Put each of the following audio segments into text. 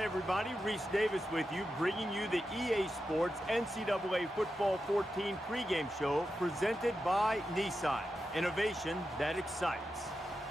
Everybody. Reese Davis with you, bringing you the EA Sports NCAA Football 14 pregame show presented by Nissan. Innovation that excites.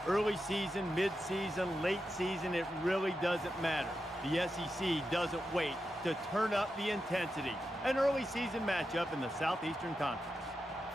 Early season, mid-season, late season, it really doesn't matter. The SEC doesn't wait to turn up the intensity. An early season matchup in the Southeastern Conference.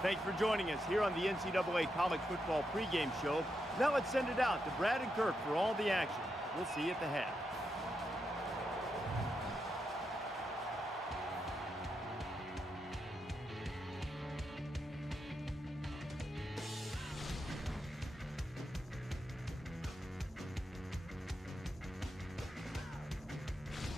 Thanks for joining us here on the NCAA College Football pregame show. Now let's send it out to Brad and Kirk for all the action. We'll see you at the half.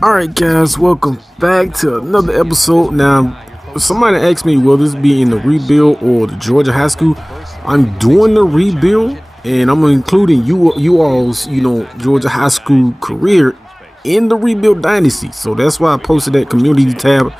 Alright guys, welcome back to another episode. Now, somebody asked me, will this be in the rebuild or the Georgia High School? I'm doing the rebuild and I'm including you you all's, you know, Georgia High School career in the rebuild dynasty. So that's why I posted that community tab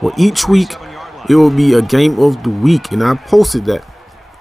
where each week it will be a game of the week and I posted that.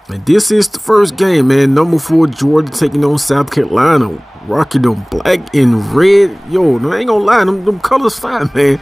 And this is the first game, man. Number four, Georgia taking on South Carolina rocking them black and red. Yo, I ain't gonna lie, them, them colors fine, man.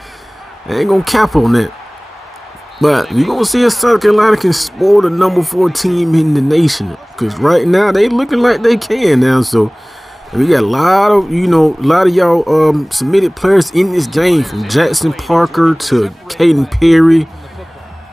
I ain't gonna cap on that. But you gonna see if South Carolina can spoil the number four team in the nation. Cause right now they looking like they can now. So we got a lot of you know, a lot of y'all um submitted players in this game from Jackson Parker to Caden Perry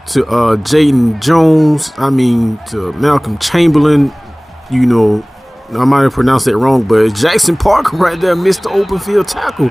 to uh Jaden Jones, I mean to Malcolm Chamberlain, you know, I might have pronounced it wrong, but Jackson Parker right there missed the open field tackle.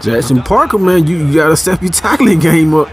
Jackson Parker, man, you, you got to step your tackling game up.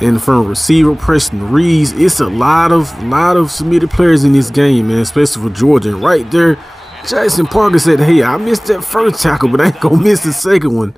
And from receiver Preston Reeves, it's a lot of lot of submitted players in this game, man, especially for Georgia. And right there, Jackson Parker said, "Hey, I missed that first tackle, but I ain't gonna miss the second one."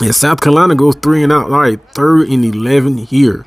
And South Carolina goes three and out. All right, third and eleven here.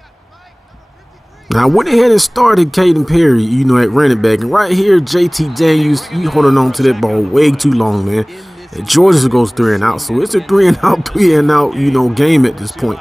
Now, I went ahead and started Caden Perry, you know, at running back. And right here, JT Daniels, you holding on to that ball way too long, man. And Georgia goes three and out. So it's a three and out, three and out, you know, game at this point.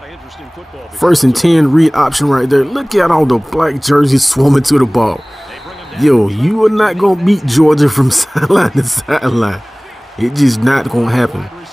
First and 10, read option right there. Look at all the black jerseys swarming to the ball. Yo, you are not going to beat Georgia from sideline to sideline. It's just not going to happen.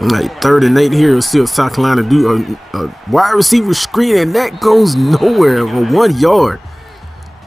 Like third and eight here, what South Carolina do. A, a wide receiver screen, and that goes nowhere for one yard.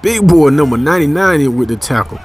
Big boy number 99 with the tackle.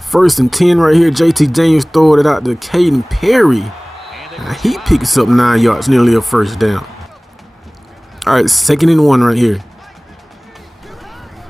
First and 10 right here. JT Daniels throwing it out to Caden Perry. Now he picks up nine yards, nearly a first down. All right, second and one right here.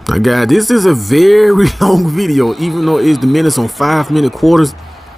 Now, guys, this is a very long video, even though it's the minutes on five minute quarters.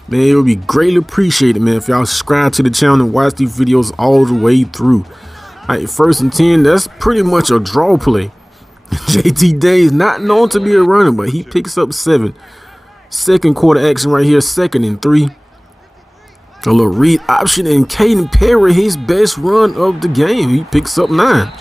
Man, it would be greatly appreciated, man, if y'all subscribe to the channel and watch these videos all the way through. All right, first and 10, that's pretty much a draw play. JT Day is not known to be a runner, but he picks up seven. Second quarter action right here, second and three. A little read option, and Caden Perry, his best run of the game. He picks up nine.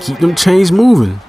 Keep them chains moving.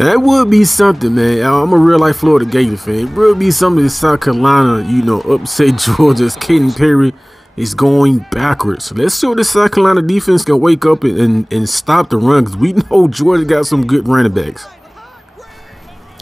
That would be something, man. Uh, I'm a real life Florida Gator fan. It would be something that South Carolina, you know, upset Georgia's Caden Perry is going backwards. So let's see what the South Carolina defense can wake up and, and, and stop the run because we know Georgia got some good running backs.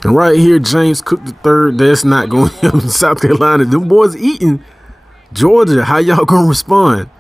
And right here, James Cook the third. That's not going to South Carolina. Them boys eating. Georgia, how y'all to respond?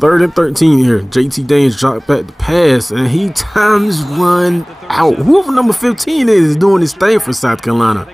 Third and 13 here. JT Daniels dropped back the pass, and he times one out. Whoever number 15 is, is doing this thing for South Carolina.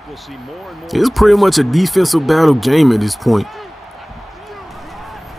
It's pretty much a defensive battle game at this point.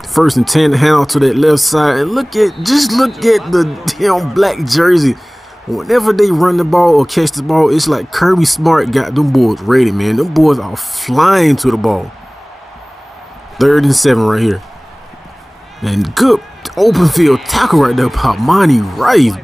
First and 10 hand to that left side. And look at, just look at the damn black jersey. Whenever they run the ball or catch the ball, it's like Kirby Smart got them boys ready, man. Them boys are flying to the ball. Third and seven right here. And good open field tackle right there Monty Rice.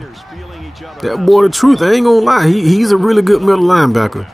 That boy, the truth, I ain't gonna lie. He, he's a really good middle linebacker.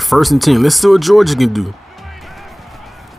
First and 10. Let's see what Georgia can do.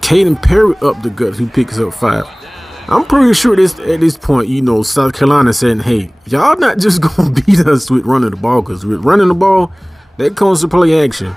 Caden Perry up the guts, who picks up five. I'm pretty sure this at this point, you know, South Carolina saying, hey, y'all not just gonna beat us with running the ball, because with running the ball, that comes to play action.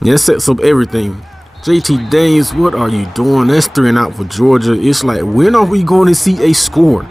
That sets up everything. JT Daniels, what are you doing? That's three and out for Georgia. It's like, when are we going to see a score?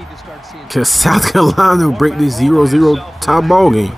Because South Carolina will break this 0-0 tie ball game.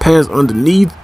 Pass underneath.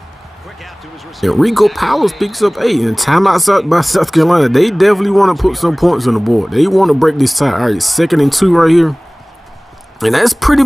And Rico Powers picks up eight. And timeout by South Carolina. They definitely want to put some points on the board. They want to break this tie. All right, second and two right here. And that's pretty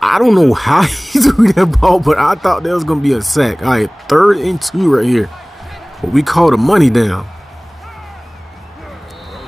I don't know how he threw that ball, but I thought there was going to be a sack. All right, third and two right here. But we call the money down.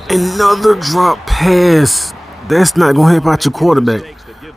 Another drop pass. That's not going to help out your quarterback.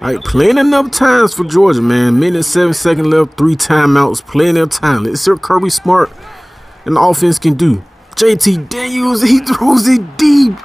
All right, playing enough times for Georgia, man. Minute, seven second left, three timeouts, plenty of time. Let's see what Kirby Smart and the offense can do. JT Daniels, he throws it deep.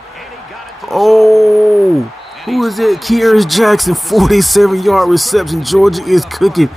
Oh. Who is it? Kearis Jackson, 47 yard reception. Georgia is cooking.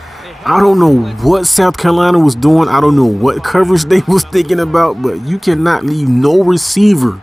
I don't know what South Carolina was doing. I don't know what coverage they was thinking about, but you cannot leave no receiver.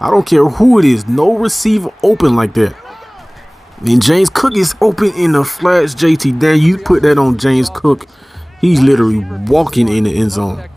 I don't care who it is, no receiver open like that. And James Cook is open in the flats. JT, there you put that on James Cook. He's literally walking in the end zone.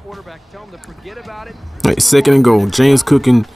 Right, second and goal. James Cook and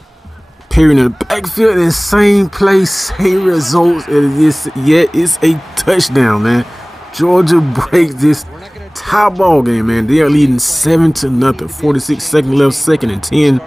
Perry in the backfield in the same place, same results. And yet it's a touchdown, man. Georgia breaks this tie ball game, man. They are leading seven to nothing. 46 seconds left, second and ten.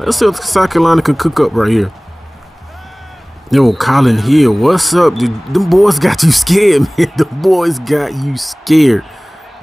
Let's see what South Carolina can cook up right here. Yo, Collin Hill, what's up? Dude, them boys got you scared, man. The boys got you scared.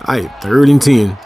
All right, third and ten.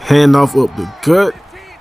Handoff up the gut.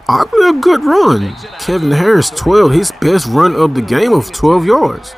Arguably a good run. Kevin Harris, 12. His best run of the game of 12 yards.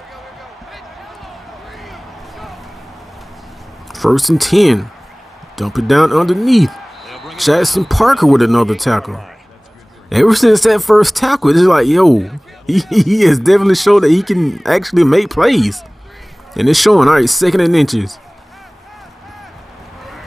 First and 10. Dump it down underneath. Jackson Parker with another tackle. Ever since that first tackle, it's like, yo, he, he has definitely showed that he can actually make plays. And it's showing. All right, second and inches.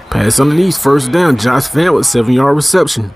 Pass underneath, first down. Josh Vann with seven yard reception.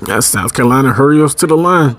That's South Carolina hurry us to the line.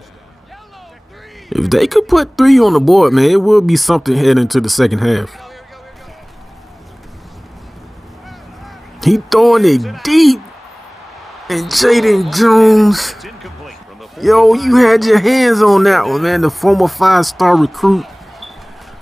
If they could put three on the board, man, it will be something heading to the second half. He throwing it deep. And Jaden Jones. Yo, you had your hands on that one, man. The former five-star recruit.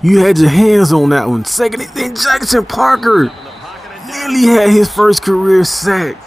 You had your hands on that one. Second, then Jackson Parker nearly had his first career sack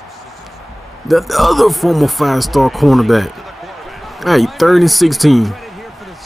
the, the other former five-star cornerback. Hey, third and 16.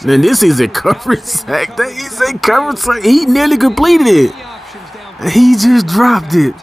Man, this is a coverage sack. That is a coverage sack. He nearly completed it. And he just dropped it.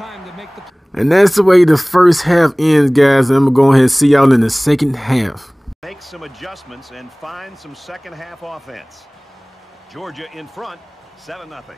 And that's the way the first half ends, guys. I'm going to go ahead and see y'all in the second half. Make some adjustments and find some second half offense. Georgia in front, 7-0.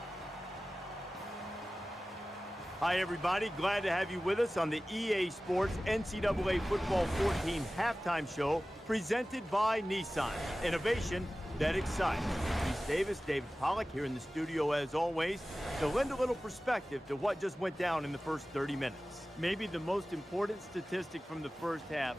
Hi, everybody. Glad to have you with us on the EA Sports NCAA Football 14 halftime show presented by Nissan. Innovation that excites. Reese Davis, David Pollack here in the studio as always to lend a little perspective to what just went down in the first 30 minutes. Maybe the most important statistic from the first half,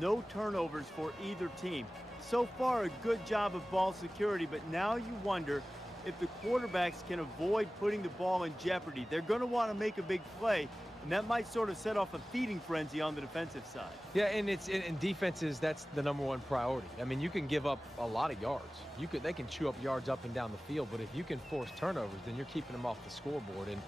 no turnovers for either team. So far, a good job of ball security, but now you wonder if the quarterbacks can avoid putting the ball in jeopardy. They're going to want to make a big play, and that might sort of set off a feeding frenzy on the defensive side. Yeah, and it's in defenses that's the number one priority. I mean, you can give up a lot of yards. You could they can chew up yards up and down the field, but if you can force turnovers, then you're keeping them off the scoreboard, and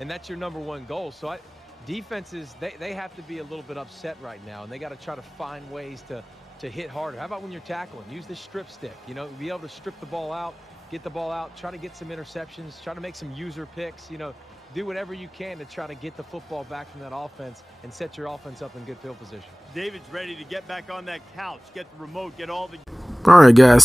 and that's your number one goal. So I, defenses they they have to be a little bit upset right now, and they got to try to find ways to to hit harder. How about when you're tackling? Use the strip stick. You know, be able to strip the ball out get the ball out, try to get some interceptions, try to make some user picks, you know, do whatever you can to try to get the football back from that offense and set your offense up in good field position. David's ready to get back on that couch, get the remote, get all the... All right, guys,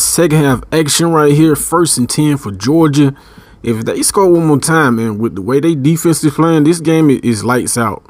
second half action right here, first and 10 for Georgia. If they score one more time, and with the way they defense is playing, this game is lights out.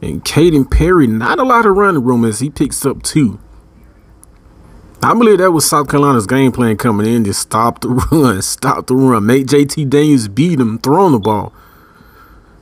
And Caden Perry, not a lot of running room as he picks up two. I believe that was South Carolina's game plan coming in. Just stop the run, stop the run, make JT Daniels beat him, throwing the ball.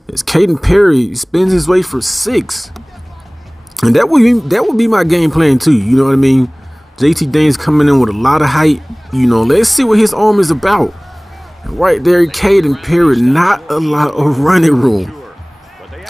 It's Caden Perry spins his way for six. And that would be that would be my game plan too. You know what I mean? JT Daniels coming in with a lot of height. You know, let's see what his arm is about. And right there, Caden Perry, not a lot of running room.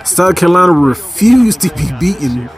South Carolina refused to be beaten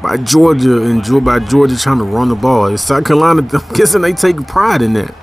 by Georgia and by Georgia trying to run the ball. South Carolina, I'm guessing they take pride in that.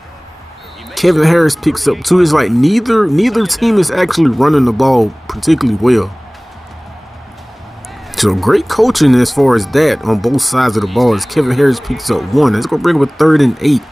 Kevin Harris picks up two. It's like neither neither team is actually running the ball particularly well. So great coaching as far as that on both sides of the ball as Kevin Harris picks up one. That's gonna bring up a third and eight.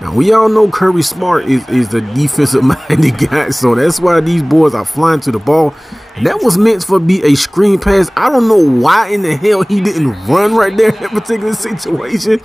Now we all know Kirby Smart is, is the defensive minded guy, so that's why these boys are flying to the ball. And that was meant for be a screen pass. I don't know why in the hell he didn't run right there in that particular situation.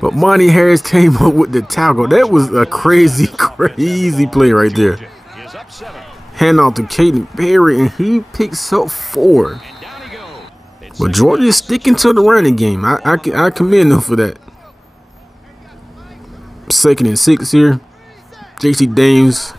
But Monty Harris came up with the tackle. That was a crazy, crazy play right there. Hand out to Caden Perry, and he picks up four. But Georgia is sticking to the running game. I, I, I commend them for that. Second and six here. J.C. Dames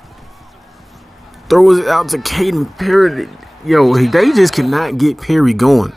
throws it out to Caden Perry. Yo, they just cannot get Perry going.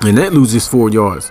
And that loses four yards.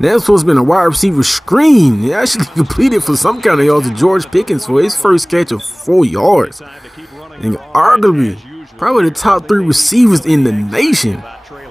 That's supposed to be a wide receiver screen. He actually completed for some kind of yards to George Pickens for his first catch of four yards. And arguably, probably the top three receivers in the nation.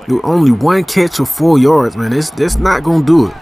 With only one catch of four yards, man. That's, that's not going to do it.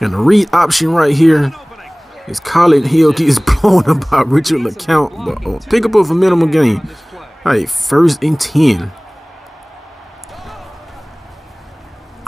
And the read option right here is Collin Hill gets blown up by Richard LeCounte. But uh, pick up of a minimum gain. All right, first and 10.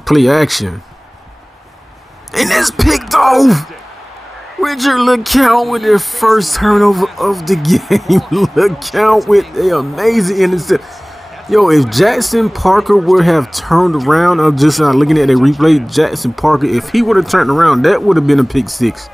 Play action. And it's picked off. Richard LeCounte with their first turnover of the game. LeCounte with a amazing interception. Yo, if Jackson Parker would have turned around, I'm just not looking at a replay. Jackson Parker, if he would have turned around, that would have been a pick six.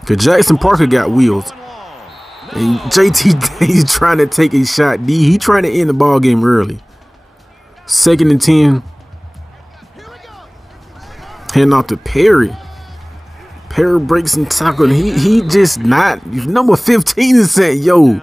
Because Jackson Parker got wheels. And JT Days trying to take a shot D. He trying to end the ball game early. Second and 10. Hand off to Perry. Perry breaks and tackle. He he just not. Number 15 is saying, yo,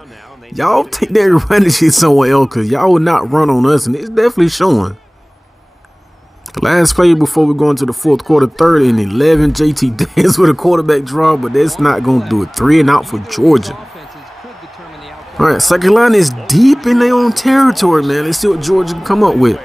y'all take that running shit somewhere else because y'all will not run on us. And it's definitely showing. Last play before we go into the fourth quarter, third and 11. JT Dance with a quarterback draw, but that's not going to do it. Three and out for Georgia. All right, second line is deep in their own territory, man. Let's see what Georgia can come up with.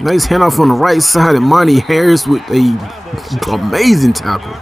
Nice handoff on the right side, and Monty Harris with a amazing tackle.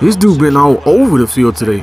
This dude been all over the field today.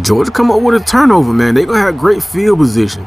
Georgia come up with a turnover, man. They gonna have great field position.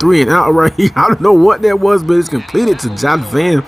Three and out right here. I don't know what that was, but it's completed to Josh Vann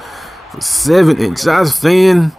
for seven. And Josh Vann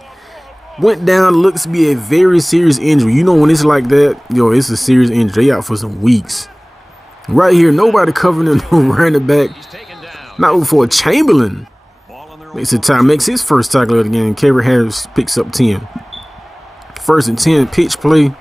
went down. Looks to be a very serious injury. You know when it's like that, yo, it's a serious injury. They out for some weeks. Right here, nobody covering him running back. Not before Chamberlain makes a time, makes his first tackle of the game. Kevin Harris picks up 10. First and 10, pitch play.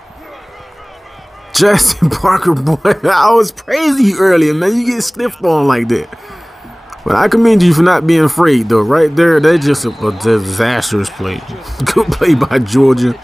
Justin Parker, boy, I was praising you earlier, man. You get sniffed on like that. But I commend you for not being afraid, though. Right there, that's just a, a disastrous play. Good play by Georgia.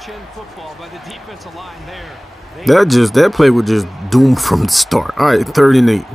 That just that play was just doomed from the start. All right, third and eight.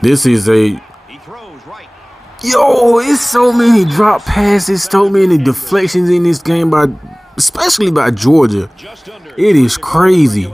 This is a yo. It's so many drop passes, so many deflections in this game by, especially by Georgia. It is crazy.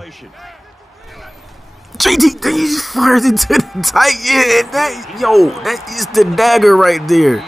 JT he fires into the tight end. That yo, that is the dagger right there.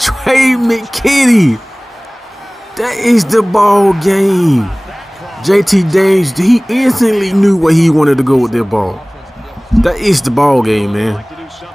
Tre' McKitty. That is the ball game. JT Daniels, he instantly knew where he wanted to go with that ball. That is the ball game, man.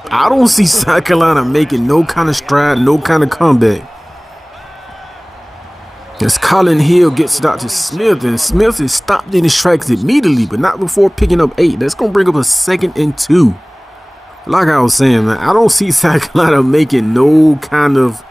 I don't see South Carolina making no kind of stride, no kind of comeback. As Collin Hill gets it out to Smith, and Smith is stopped in his tracks immediately, but not before picking up eight. That's going to bring up a second and two. Like I was saying, man, I don't see South Carolina making no kind of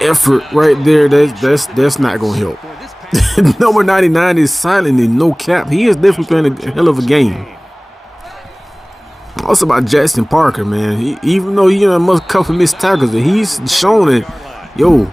effort right there. That's that's that's not gonna help. Number 99 is silent and no cap. He is definitely playing a hell of a game. Also about Jackson Parker, man. He, even though he know, must couple missed tackles, he's shown it. Yo,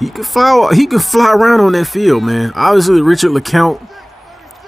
he can fly. He can fly around on that field, man. Obviously, Richard LeCounte,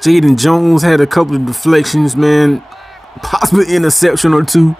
Jaden Jones had a couple of deflections, man. Possibly interception or two.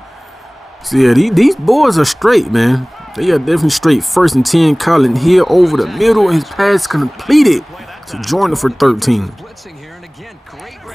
So yeah, these, these boys are straight, man. They are definitely straight. First and 10, Collin Hill over the middle. His pass completed to Joyner for 13.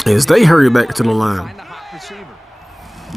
As they hurry back to the line.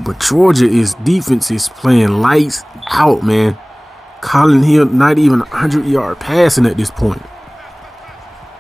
But Georgia is defense is playing lights out, man. Collin Hill not even 100 yard passing at this point.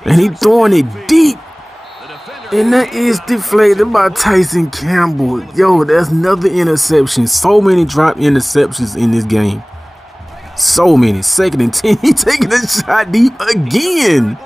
And he throwing it deep. And that is deflated by Tyson Campbell. Yo, that's another interception. So many drop interceptions in this game. So many. Second and 10. He taking a shot deep again.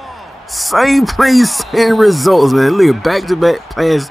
Same play, same results, man. Look, at back-to-back -back pass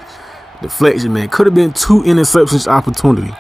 deflection, man. Could have been two interceptions opportunity.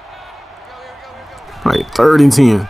All right, third and 10.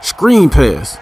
Screen pass.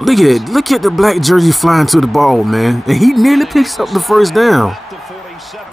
Look at it. Look at the black jersey flying to the ball, man. And he nearly picks up the first down.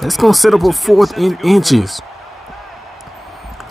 That's going to set up a fourth in inches.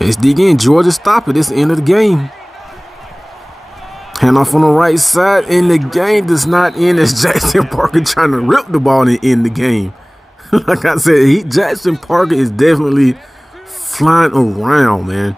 Let's dig in. Georgia stop it. It's the end of the game. Hand off on the right side, and the game does not end as Jackson Parker trying to rip the ball and end the game. like I said, he, Jackson Parker is definitely flying around, man.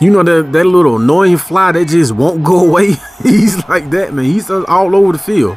You know that that little annoying fly that just won't go away. He's like that, man. He's all over the field.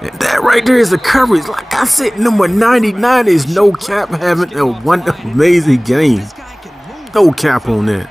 And that right there is the coverage. Like I said, number 99 is no cap having a one amazing game. No cap on that.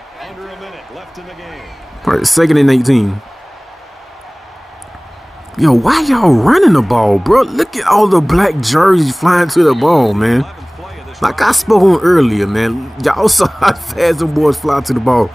All right, second and 18. Yo, why y'all running the ball, bro? Look at all the black jerseys flying to the ball, man. Like I spoke on earlier, man. Y'all saw how fast the boys fly to the ball.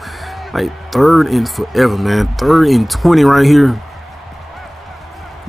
Like third and forever, man. Third and 20 right here.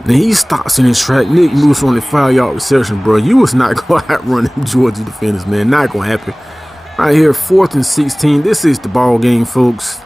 And he stops in his track. Nick Muse on the five yard reception, bro. You was not going to outrun them Georgia defenders, man. Not going to happen. Right here, fourth and 16. This is the ball game, folks.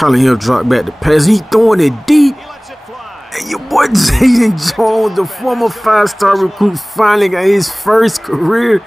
Collin Hill dropped back to pass. He throwing it deep. And your boy Jaden Jones, the former five-star recruit, finally got his first career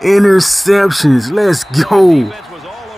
interceptions. Let's go.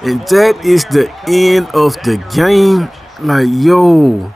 And that is the end of the game. Like, yo.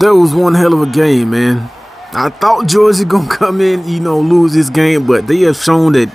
That was one hell of a game, man. I thought Georgia gonna come in, you know, lose this game, but they have shown that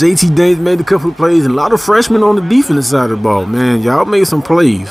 JT Daniels made a couple of plays and a lot of freshmen on the defensive side of the ball. Man, y'all made some plays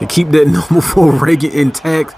to keep that number four ranking intact.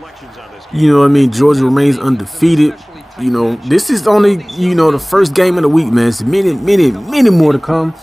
You know what I mean? Georgia remains undefeated. You know, this is only, you know, the first game of the week, man. It's many, many, many more to come.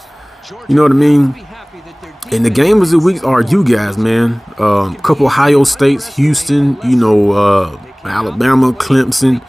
You know what I mean? And the games of the week are you guys, man. A um, couple Ohio States, Houston, you know, uh, Alabama, Clemson,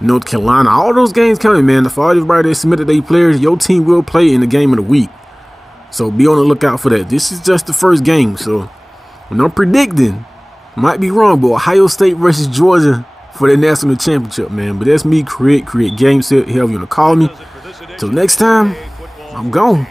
North Carolina. All those games coming, man. For everybody that submitted their players, your team will play in the game of the week. So be on the lookout for that. This is just the first game, so when I'm predicting, might be wrong, but Ohio State versus Georgia for the national championship, man. But that's me, create, create game set, however you want to call me. Till next time, I'm gone.